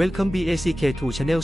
Welcome BACK2 Channel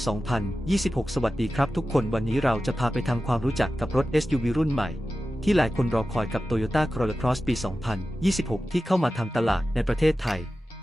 2026 สวัสดีครับทุกคนวันนี้เราจะพาไปทำความรู้จักกับรถ SUV รุ่นใหม่ ที่หลายคนรอคอยกับ Toyota Corolla Cross ปี 2026 ที่เข้ามาทำตลาดในประเทศไทย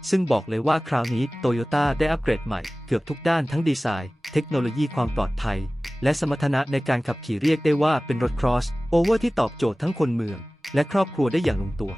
ซึ่งบอกเลยว่าคราวนี้ Toyota ได้อัปเกรดใหม่ เกือบทุกด้านทั้งดีไซน์ เทคโนโลยีความปลอดภัย และสมรรถนะในการขับขี่เรียกได้ว่าเป็นรถ Cross Over ที่ตอบโจทย์ทั้งคนเมือง และครอบครัวได้อย่างลงตัว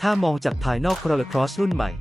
ถ้ามองจากภายนอก Corolla Cross รุ่นใหม่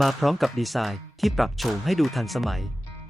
มาพร้อมกับดีไซน์ที่ปรับโฉมให้ดูทันสมัย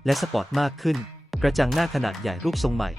และสปอร์ตมากขึ้น กระจังหน้าขนาดใหญ่รูปทรงใหม่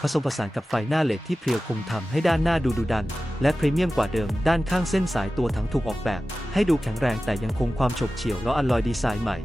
ผสมผสานกับไฟหน้าเลดที่เพรียวคมทำให้ด้านหน้าดูดุดัน และพรีเมียมกว่าเดิมด้านข้างเส้นสายตัวถังถูกออกแบบ ให้ดูแข็งแรงแต่ยังคงความฉกเฉี่ยวและอัลลอยดีไซน์ใหม่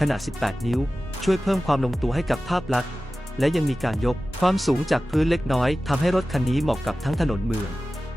ขนาด 18 นิ้ว ช่วยเพิ่มความลงตัวให้กับภาพลักษณ์และยังมีการยกความสูงจากพื้นเล็กน้อยทำให้รถคันนี้เหมาะกับทั้งถนนเมือง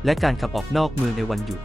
และการขับออกนอกเมืองในวันหยุด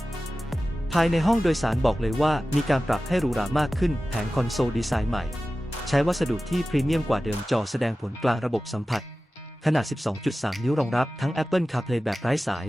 ภายในห้องโดยสารบอกเลยว่ามีการปรับให้หรูหรามากขึ้น แผงคอนโซลดีไซน์ใหม่ ใช้วัสดุที่พรีเมียมกว่าเดิมจอแสดงผลกลางระบบสัมผัส ขนาด 12.3 นิ้วรองรับทั้ง Apple CarPlay แบบไร้สาย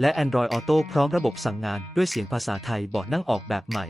และ Android Auto พร้อมระบบสั่งงานด้วยเสียงภาษาไทยเบาะนั่งออกแบบใหม่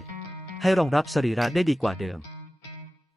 ให้รองรับสรีระได้ดีกว่าเดิม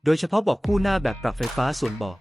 โดยเฉพาะเบาะคู่หน้าแบบปรับไฟฟ้าส่วนเบาะ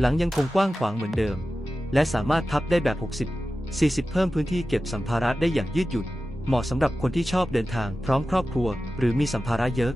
หลังยังคงกว้างขวางเหมือนเดิม และสามารถพับได้แบบ 60 40 เพิ่มพื้นที่เก็บสัมภาระได้อย่างยืดหยุ่น เหมาะสำหรับคนที่ชอบเดินทางพร้อมครอบครัว หรือมีสัมภาระเยอะ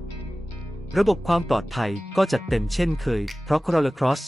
ระบบความปลอดภัยก็จัดเต็มเช่นเคย เพราะ Corolla Cross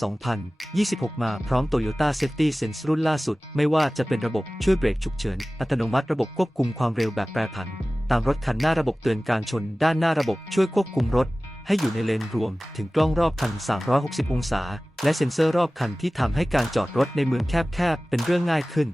2026 มาพร้อม Toyota Safety Sense รุ่นล่าสุด ไม่ว่าจะเป็นระบบช่วยเบรกฉุกเฉิน อัตโนมัติระบบควบคุมความเร็วแบบแปรผัน ตามรถคันหน้าระบบเตือนการชน ด้านหน้าระบบช่วยควบคุมรถให้อยู่ในเลนรวมถึงกล้องรอบคัน 360 องศา และเซ็นเซอร์รอบคันที่ทำให้การจอดรถในเมืองแคบๆ เป็นเรื่องง่ายขึ้น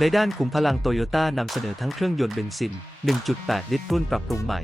ในด้านขุมพลังโตโยต้านำเสนอทั้งเครื่องยนต์เบนซิน 1.8 ลิตรรุ่นปรับปรุงใหม่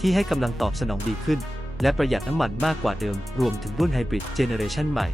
ที่ให้กำลังตอบสนองดีขึ้น และประหยัดน้ำมันมากกว่าเดิม รวมถึงรุ่นไฮบริดเจเนเรชันใหม่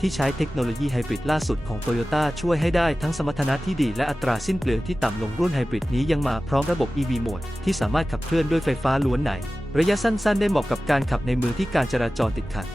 ที่ใช้เทคโนโลยีไฮบริดล่าสุดของโตโยต้าช่วยให้ได้ทั้งสมรรถนะที่ดีและอัตราสิ้นเปลืองที่ต่ำลงรุ่นไฮบริดนี้ยังมาพร้อมระบบ EV Mode ที่สามารถขับเคลื่อนด้วยไฟฟ้าล้วนไหน ระยะสั้นๆ ได้เหมาะกับการขับในเมืองที่การจราจรติดขัด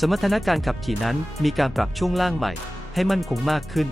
สมรรถนะการขับขี่นั้นมีการปรับช่วงล่างใหม่ ให้มั่นคงมากขึ้น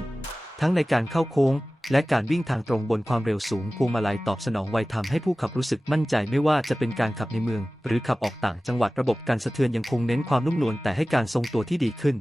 ทั้งในการเข้าโค้ง และการวิ่งทางตรงบนความเร็วสูงพวงมาลัยตอบสนองไวทำให้ผู้ขับรู้สึกมั่นใจไม่ว่าจะเป็นการขับในเมือง หรือขับออกต่างจังหวัดระบบการสะเทือนยังคงเน้นความนุ่มนวลแต่ให้การทรงตัวที่ดีขึ้น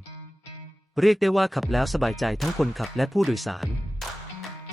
เรียกได้ว่าขับแล้วสบายใจทั้งคนขับและผู้โดยสาร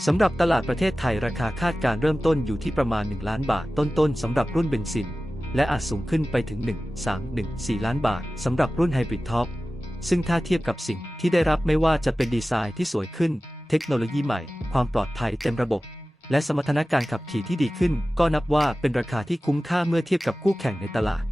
สำหรับตลาดประเทศไทยราคาคาดการเริ่มต้นอยู่ที่ประมาณ 1 ล้านบาทต้นๆสำหรับรุ่นเบนซิน และอาจสูงขึ้นไปถึง 1 3 1 4 ล้านบาทสำหรับรุ่นไฮบริดท็อป ซึ่งถ้าเทียบกับสิ่งที่ได้รับไม่ว่าจะเป็นดีไซน์ที่สวยขึ้น เทคโนโลยีใหม่ ความปลอดภัยเต็มระบบ และสมรรถนะการขับขี่ที่ดีขึ้น ก็นับว่าเป็นราคาที่คุ้มค่าเมื่อเทียบกับคู่แข่งในตลาด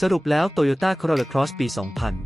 สรุปแล้ว Toyota Corolla Cross ปี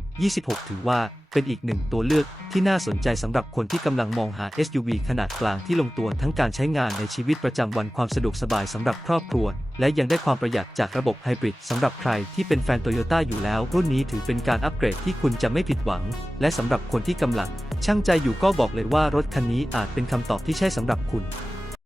2026 ถือว่าเป็นอีกหนึ่งตัวเลือกที่น่าสนใจสำหรับคนที่กำลังมองหา SUV ขนาดกลางที่ลงตัวทั้งการใช้งานในชีวิตประจำวันความสะดวกสบายสำหรับครอบครัว และยังได้ความประหยัดจากระบบไฮบริดสำหรับใครที่เป็นแฟนโตโยต้าอยู่แล้ว รุ่นนี้ถือเป็นการอัปเกรดที่คุณจะไม่ผิดหวัง และสำหรับคนที่กำลังช่างใจอยู่ก็บอกเลยว่ารถคันนี้อาจเป็นคำตอบที่ใช่สำหรับคุณ